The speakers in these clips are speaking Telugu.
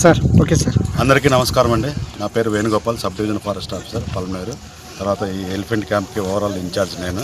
సార్ ఓకే సార్ అందరికీ నమస్కారం అండి. నా పేరు Venugopal sub division forest officer Palmeru తర్వాత ఈ ఎలిఫెంట్ క్యాంప్కి ఓవరాల్ ఇన్ఛార్జ్ నేను.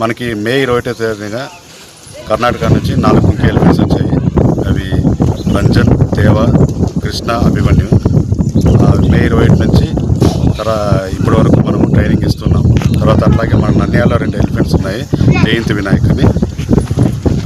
మనకి మే ఇరవై ఒకటో తేదీన కర్ణాటక నుంచి నాలుగు ముఖ్య ఎలిఫెంట్స్ వచ్చాయి. అవి రంజన్ దేవ కృష్ణ అభిమన్యు. మే ఇరవై ఒకటి నుంచి తర్వాత ఇప్పటి వరకు మనం ట్రైనింగ్ ఇస్తున్నాం. తర్వాత అట్లాగే మన నంద్యాలలో రెండు ఎలిఫెంట్స్ ఉన్నాయి. జయంతి వినాయక్ అని.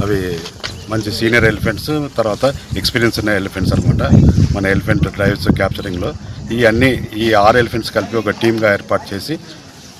అవి మంచి సీనియర్ ఎలిఫెంట్స్ తర్వాత ఎక్స్పీరియన్స్ ఉన్న ఎలిఫెంట్స్ అనమాట మన ఎలిఫెంట్ డ్రైవ్స్ క్యాప్చరింగ్లో ఈ అన్ని ఈ ఆరు ఎలిఫెంట్స్ కలిపి ఒక టీమ్గా ఏర్పాటు చేసి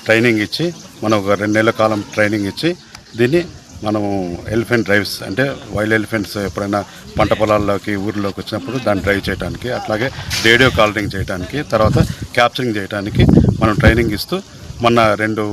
ట్రైనింగ్ ఇచ్చి మనం ఒక రెండు నెలల కాలం ట్రైనింగ్ ఇచ్చి దీన్ని మనము ఎలిఫెంట్ డ్రైవ్స్ అంటే వైల్డ్ ఎలిఫెంట్స్ ఎప్పుడైనా పంట పొలాల్లోకి ఊర్లోకి వచ్చినప్పుడు దాన్ని డ్రైవ్ చేయడానికి అట్లాగే రేడియో కాలరింగ్ చేయడానికి తర్వాత క్యాప్చరింగ్ చేయడానికి మనం ట్రైనింగ్ ఇస్తూ మొన్న రెండు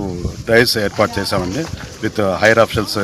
డ్రైవ్స్ ఏర్పాటు చేశామండి. విత్ హైర్ ఆఫీషియల్స్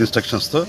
ఇన్స్ట్రక్షన్స్తో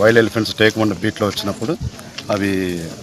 వైల్డ్ ఎలిఫెంట్స్ టేక్ బీట్లో వచ్చినప్పుడు అవి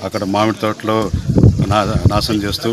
అక్కడ మామిడి తోటలో నా నాశనం చేస్తూ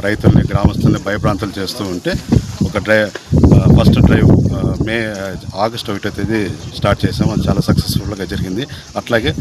రైతుల్ని గ్రామస్తుల్ని భయప్రాంతాలు చేస్తూ ఉంటే ఒక drive first drive May August ఒకటో తేదీ స్టార్ట్ చేసాం అది చాలా సక్సెస్ఫుల్గా జరిగింది. అట్లాగే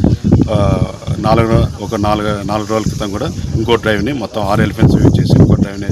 నాలుగు ఒక నాలుగు నాలుగు రోజుల క్రితం కూడా ఇంకో డ్రైవ్ని మొత్తం ఆరు ఎలిఫెంట్స్ యూజ్ చేసి ఇంకో డ్రైవ్ని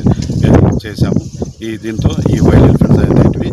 చేసాము ఈ దీంతో ఈ వైల్డ్ ఎలిఫెంట్స్ అనేటివి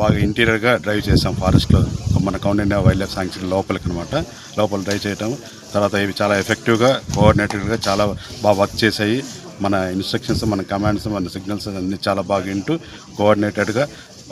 బాగా ఇంటీరియర్గా డ్రైవ్ చేసాం ఫారెస్ట్లో మన కౌండిన్యా వైల్డ్ లైఫ్ శాంక్చురీ లోపలికి అనమాట లోపల డ్రైవ్ చేయటం. తర్వాత ఇవి చాలా ఎఫెక్టివ్గా కోఆర్డినేటెడ్గా చాలా బాగా వర్క్ చేసాయి మన ఇన్స్ట్రక్షన్స్ మన కమాండ్స్ మన సిగ్నల్స్ అన్నీ చాలా బాగా వింటూ కోఆర్డినేటెడ్గా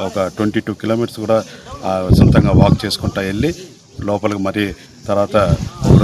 ఒక ట్వంటీ టూ కిలోమీటర్స్ కూడా సొంతంగా వాక్ చేసుకుంటా వెళ్ళి లోపలికి మరి తర్వాత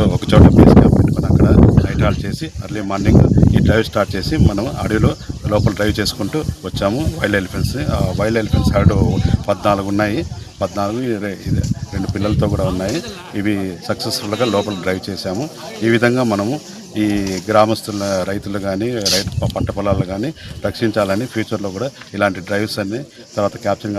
ఒక- చోట బేస్ క్యాంప్ పెట్టుకొని అక్కడ నైట్ హాల్ చేసి అర్లీ మార్నింగ్ ఈ డ్రైవ్ స్టార్ట్ చేసి మనం అడవిలో లోపల డ్రైవ్ చేసుకుంటూ వచ్చాము. వైల్డ్ ఎలిఫెంట్స్ వైల్డ్ ఎలిఫెంట్స్ ఆడు పద్నాలుగు ఉన్నాయి. పద్నాలుగు ఇది- రెండు పిల్లలతో కూడా ఉన్నాయి. ఇవి సక్సెస్ఫుల్గా లోపల డ్రైవ్ చేశాము. ఈ విధంగా మనము ఈ గ్రామస్తుల రైతులు కానీ రైతు పంట పొలాలు కానీ రక్షించాలని ఫ్యూచర్లో కూడా ఇలాంటి డ్రైవ్స్ అన్ని తర్వాత క్యాప్చరింగ్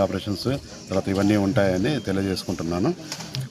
ఆపరేషన్స్ తర్వాత ఇవన్నీ ఉంటాయని తెలియజేసుకుంటున్నాను.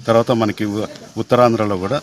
తర్వాత మనకి ఉత్తరాంధ్రలో కూడా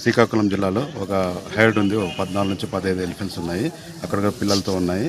శ్రీకాకుళం జిల్లాలో ఒక హైడ్ ఉంది ఒక పద్నాలుగు నుంచి పదహైదు ఎలిఫెంట్స్ ఉన్నాయి. అక్కడ కూడా పిల్లలతో ఉన్నాయి.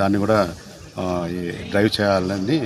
దాన్ని కూడా ఈ డ్రైవ్ చేయాలని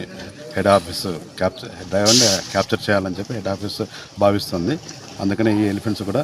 హెడ్ ఆఫీస్ క్యాప్చర్ డ్రైవర్ని క్యాప్చర్ చేయాలని చెప్పి హెడ్ ఆఫీస్ భావిస్తుంది. అందుకనే ఈ ఎలిఫెంట్స్ కూడా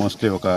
మోస్ట్లీ ఒక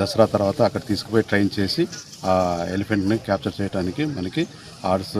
దసరా తర్వాత అక్కడ తీసుకుపోయి ట్రైన్ చేసి ఆ ఎలిఫెంట్ని క్యాప్చర్ చేయడానికి మనకి ఆర్డర్స్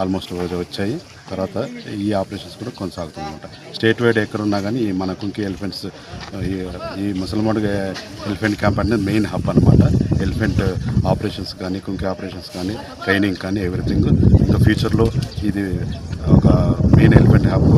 ఆల్మోస్ట్ వచ్చాయి. తర్వాత ఈ ఆపరేషన్స్ కూడా కొనసాగుతుందన్నమాట. స్టేట్ వైడ్ ఎక్కడున్నా కానీ ఈ మన కుంకి ఎలిఫెంట్స్ ఈ ఈ ముసల్మాన్ ఎలిఫెంట్ క్యాంప్ అనేది మెయిన్ హబ్ అనమాట ఎలిఫెంట్ ఆపరేషన్స్ కానీ కుంకి ఆపరేషన్స్ కానీ ట్రైనింగ్ కానీ ఎవ్రీథింగ్. ఇంకా ఫ్యూచర్లో ఇది ఒక మెయిన్ ఎలిఫెంట్ హబ్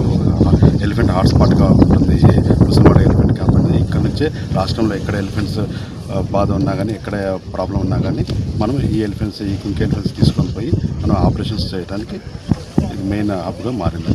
ఎలిఫెంట్ హాట్స్పాట్గా ఉంటుంది ఈ ముసల్మాన్ ఎలిఫెంట్ క్యాంప్ అనేది. ఇక్కడ నుంచే రాష్ట్రంలో ఎక్కడ ఎలిఫెంట్స్ బాధ ఉన్నా కానీ ఎక్కడ ప్రాబ్లం ఉన్నా కానీ మనం ఈ ఎలిఫెంట్స్ ఈ కుంకి ఎలిఫెంట్స్ తీసుకొని పోయి మనం ఆపరేషన్స్ చేయడానికి ఇది మెయిన్ హబ్గా మారింది.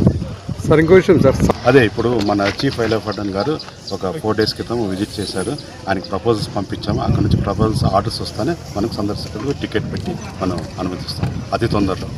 సార్ ఇంకో విషయం సార్ అదే ఇప్పుడు మన చీఫ్ వైల్డ్ లైఫ్ గారు ఒక ఫోర్ డేస్ క్రితం విజిట్ చేశారు. ఆయనకి ప్రపోజల్స్ పంపించాము. అక్కడ నుంచి ప్రపోజల్స్ ఆర్డర్స్ వస్తానే మనకు సందర్శకులకు టికెట్ పెట్టి మనం అనుమతిస్తాం. అతి తొందరలో.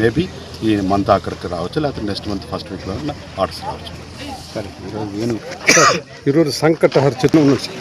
మేబీ ఈ మంత్ ఆఖరికి రావచ్చు లేకపోతే నెక్స్ట్ మంత్ ఫస్ట్ వీక్లో ఆర్డర్స్ రావచ్చు. సరే ఈరోజు నేను ఈరోజు సంకటహర చిత్రం ఉన్నది సార్.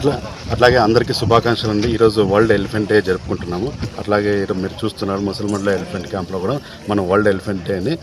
అట్లా అట్లాగే అందరికీ శుభాకాంక్షలు అండి ఈరోజు వరల్డ్ ఎలిఫెంట్ డే జరుపుకుంటున్నాము. అట్లాగే మీరు చూస్తున్నారు ముసల్మన్ల ఎలిఫెంట్ క్యాంప్లో కూడా మనం వరల్డ్ ఎలిఫెంట్ డేని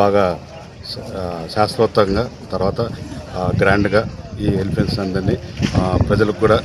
బాగా శాస్త్రోత్తంగా తర్వాత గ్రాండ్గా ఈ ఎలిఫెంట్స్ అందరినీ ప్రజలకు కూడా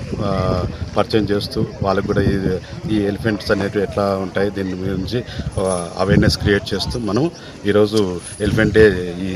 పరిచయం చేస్తూ వాళ్ళకు కూడా ఈ ఈ ఎలిఫెంట్స్ అనేటివి ఎట్లా ఉంటాయి దీని గురించి అవేర్నెస్ క్రియేట్ చేస్తూ మనం ఈరోజు ఎలిఫెంట్ డే ఈ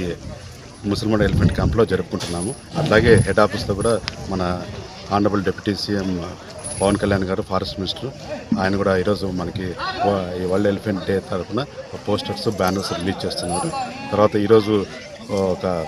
ముసల్మాన్ ఎలిఫెంట్ క్యాంప్లో జరుపుకుంటున్నాము. అట్లాగే హెడ్ ఆఫీస్లో కూడా మన honourable deputy CM Pawan Kalyan గారు ఫారెస్ట్ మినిస్టర్. ఆయన కూడా ఈరోజు మనకి ఈ వరల్డ్ ఎలిఫెంట్ డే తరఫున పోస్టర్స్ బ్యానర్స్ రిలీజ్ చేస్తున్నారు. తర్వాత ఈరోజు ఒక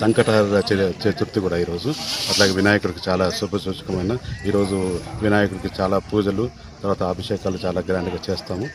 సంకటహర చ- చతుర్థి కూడా ఈరోజు. అట్లాగే వినాయకుడికి చాలా శుభసూచకమైన ఈరోజు వినాయకుడికి చాలా పూజలు తర్వాత అభిషేకాలు చాలా గ్రాండ్గా చేస్తాము.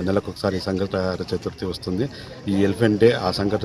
నెలకొకసారి నె- నెలకు చతుర్థి వస్తుంది. ఈ ఎలిఫెంట్ డే ఆ సంకట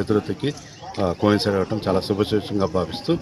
చతుర్థికి కోయిన్సైడ్ అవ్వడం చాలా శుభసూచకంగా భావిస్తూ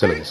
సెలవు ya,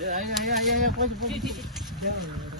Ya, ya, ya, ya, ya, ya, ya, ya, ya,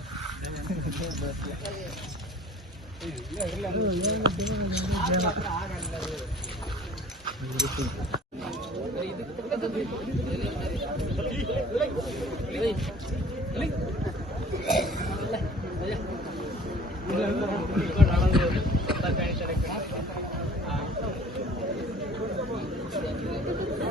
ಇದಕ್ಕೆ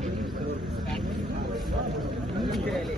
Thank you.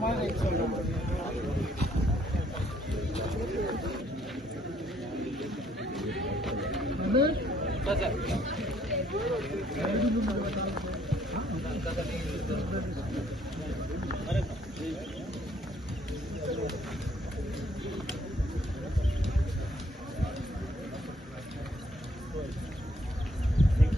மாதிரி சொல்லுவாங்க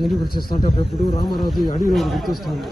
నేను గుర్తిస్తుంటే అప్పుడప్పుడు రామారాజు అడిగి నేను గుర్తిస్తాను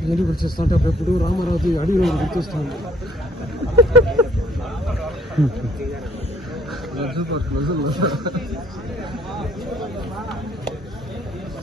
నేను గుర్తిస్తుంటే అప్పుడప్పుడు రామారాజు అడిగి నేను గుర్తిస్తాను సూపర్ క్లోజ్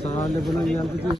साल बनाई जाती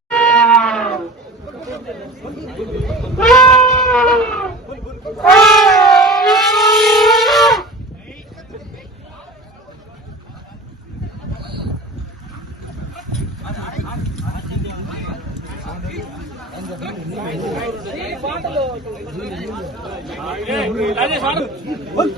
वन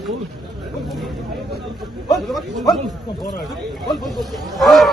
वन वन वन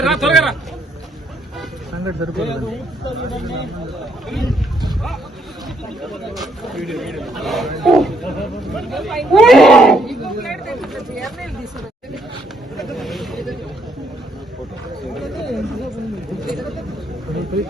రా త్వరగా రా. సంగతి సరిపోతుంది వీడియో వీడియో Hey!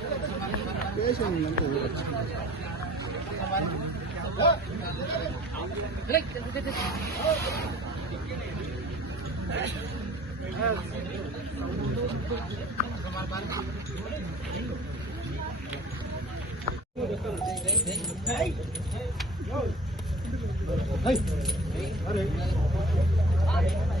Hey!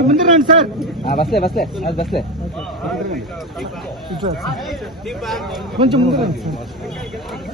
ಮುಂದೆ ರಂಡಿ ಸರ್ ಬಸ್ಲೇ ಬಸ್ಲೇ ಅದು ಬಸ್ಲೇ కొంచెం ముందు రండి సార్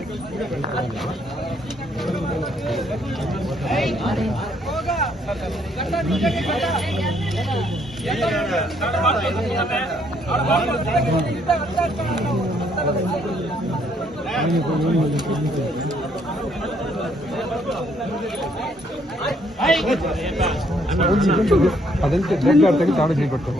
ಅದಕ್ಕೆ ಬೇಕಾರ ತೆಗೆದು ತಾಳು ಬಿಟ್ಟು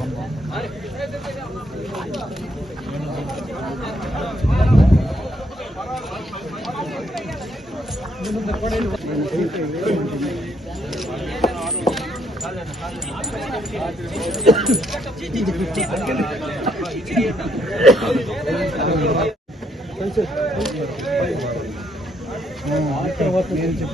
Thank.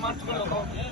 మార్చుకోండి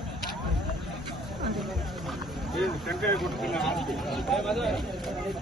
இது வெங்காய கொடுத்துல ஆச்சு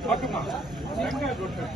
பாட்டுமா வெங்காய கொடுத்தேன்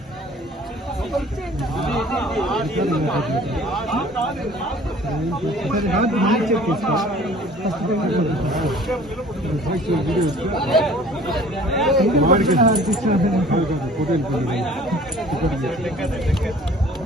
மார்க்கெட்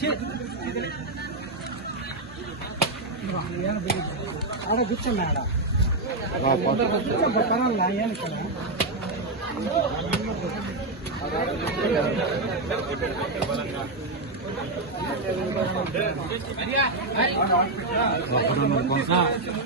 చెప్పింది ఆడ కూర్చోండి ఆడ పర్వాలా ఏం ఇక్కడ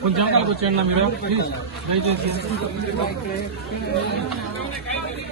కొంచెం వెనకాలకు వచ్చేయండి మీరు ప్లీజ్ దయచేసి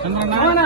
చంద్రన్న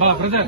బా బ్రదర్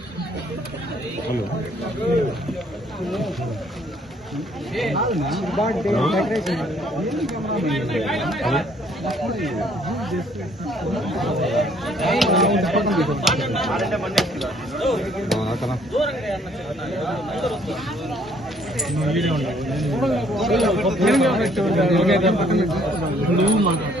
నువ్వు మాట్లాడు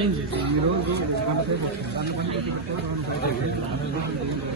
ఏం చేసి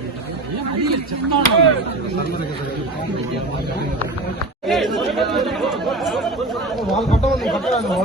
ఈ వాళ్ళు కొట్టమని కొట్టరాను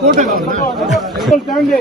ఫోటో కావాలా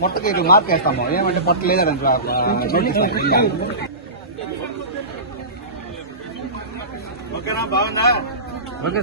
పొట్టకి ఇటు మార్క్ వేస్తాము. ఏమంటే పొట్ట లేదంటే ఓకేనా? బాగుందా? ఓకే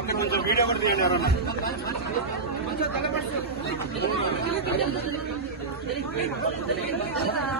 ఓకే కొంచెం వీడియో కూడా తీయండి ఎవరన్నా.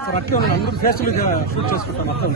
సార్ అట్లే ఉన్నాను అందరూ ఫేస్లు షూట్ చేసుకుంటాం మొత్తం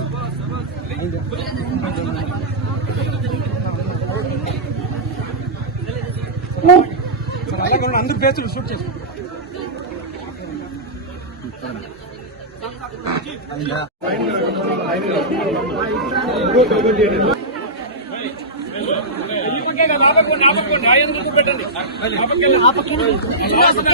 సార్ అలాగే ఉన్న అందరూ ఫేస్లు షూట్ చేసుకుంటాం.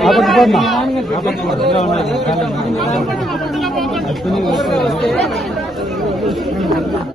அவருக்கு போடணும் அவருக்கு போடணும்